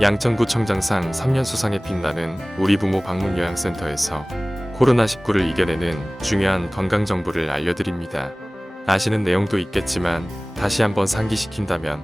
양천구청장상 3년 수상에 빛나는 우리 부모 방문 요양센터에서 코로나19를 이겨내는 중요한 건강 정보를 알려드립니다. 아시는 내용도 있겠지만 다시 한번 상기시킨다면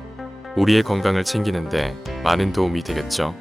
우리의 건강을 챙기는데 많은 도움이 되겠죠.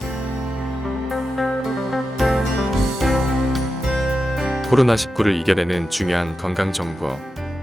코로나19를 이겨내는 중요한 건강 정보.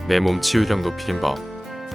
내 몸 치유력 높이는 법.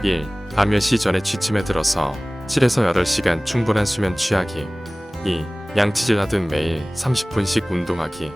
1. 밤 10시 전에 취침에 들어서 7에서 8시간 충분한 수면 취하기. 2. 양치질 하듯 매일 30분씩 운동하기.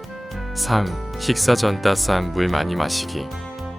3. 식사 전 따스한 물 많이 마시기.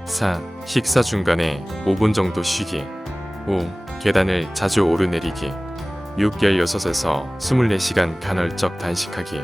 4. 식사 중간에 5분 정도 쉬기. 5. 계단을 자주 오르내리기. 6. 16에서 24시간 간헐적 단식하기.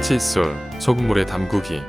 칫솔, 소금물에 담그기.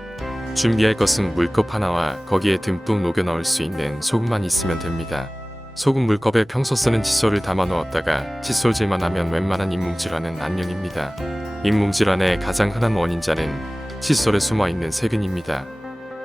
준비할 것은 물컵 하나와 거기에 듬뿍 녹여 넣을 수 있는 소금만 있으면 됩니다. 소금 물컵에 평소 쓰는 칫솔을 담아 넣었다가 칫솔질만 하면 웬만한 잇몸질환은 안녕입니다. 잇몸질환의 가장 흔한 원인자는 칫솔에 숨어 있는 세균입니다.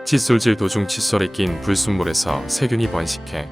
칫솔질 도중 칫솔에 낀 불순물에서 세균이 번식해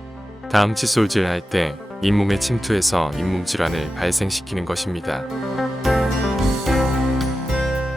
다음 칫솔질 할때 잇몸에 침투해서 잇몸 질환을 발생시키는 것입니다.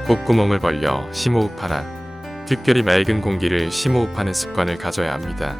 콧구멍을 벌려 심호흡하라. 특별히 맑은 공기를 심호흡하는 습관을 가져야 합니다.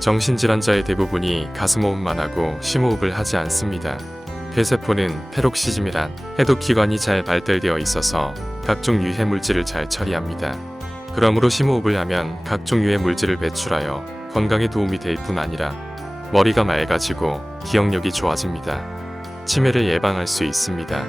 정신질환자의 대부분이 가슴호흡만 하고 심호흡을 하지 않습니다. 폐세포는 페록시즘이란 해독기관이 잘 발달되어 있어서 각종 유해 물질을 잘 처리합니다. 그러므로 심호흡을 하면 각종 유해 물질을 배출하여 건강에 도움이 될 뿐 아니라 머리가 맑아지고 기억력이 좋아집니다. 치매를 예방할 수 있습니다.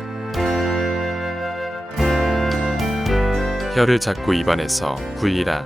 혀를 잡고 입안에서 굴리라.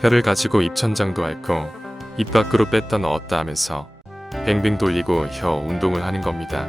혀를 가지고 입천장도 앓고 입 밖으로 뺐다 넣었다 하면서 뱅뱅 돌리고 혀 운동을 하는 겁니다.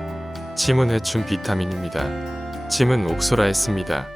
침은 해충 비타민입니다. 침은 옥소라 했습니다.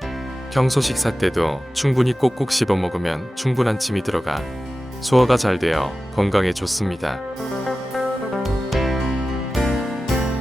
평소 식사 때도 충분히 꼭꼭 씹어 먹으면 충분한 침이 들어가 소화가 잘 되어 건강에 좋습니다.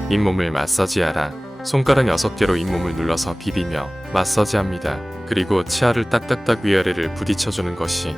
잇몸을 마사지하라. 손가락 6개로 잇몸을 눌러서 비비며 마사지합니다. 그리고 치아를 딱딱딱 위아래를 부딪혀주는 것이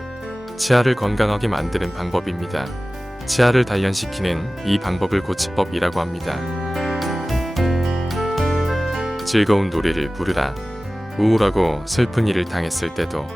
치아를 건강하게 만드는 방법입니다. 치아를 단련시키는 이 방법을 고치법이라고 합니다. 즐거운 노래를 부르라. 우울하고 슬픈 일을 당했을 때도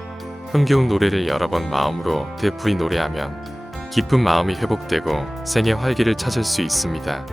흥겨운 노래를 여러 번 마음으로 되풀이 노래하면 깊은 마음이 회복되고 생의 활기를 찾을 수 있습니다.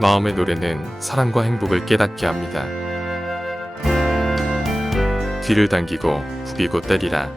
마음의 노래는 사랑과 행복을 깨닫게 합니다. 귀를 당기고 부비고 때리라.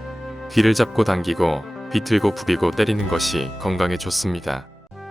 귀를 잡고 당기고 비틀고 부비고 때리는 것이 건강에 좋습니다.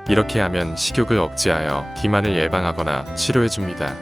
이렇게 하면 식욕을 억제하여 비만을 예방하거나 치료해 줍니다.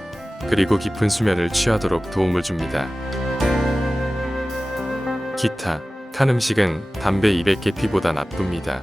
그리고 깊은 수면을 취하도록 도움을 줍니다. 기타, 탄 음식은 담배 200개 피보다 나쁩니다.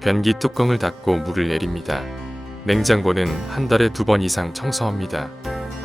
변기 뚜껑을 닫고 물을 내립니다. 냉장고는 한 달에 두 번 이상 청소합니다.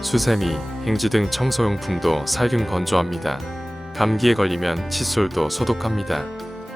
수세미, 행주 등 청소용품도 살균 건조합니다. 감기에 걸리면 칫솔도 소독합니다.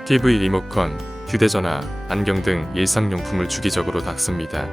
TV 리모컨, 휴대전화, 안경 등 일상용품을 주기적으로 닦습니다.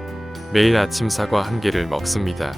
매일 아침 사과 한 개를 먹습니다.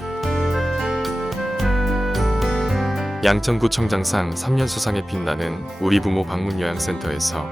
양천구청장상 3년 수상에 빛나는 우리 부모 방문 요양센터에서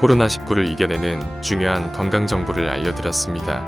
코로나19를 이겨내는 중요한 건강 정보를 알려드렸습니다.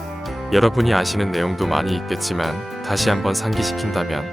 여러분이 아시는 내용도 많이 있겠지만 다시 한번 상기시킨다면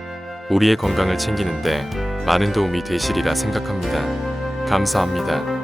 우리의 건강을 챙기는데 많은 도움이 되시리라 생각합니다. 감사합니다.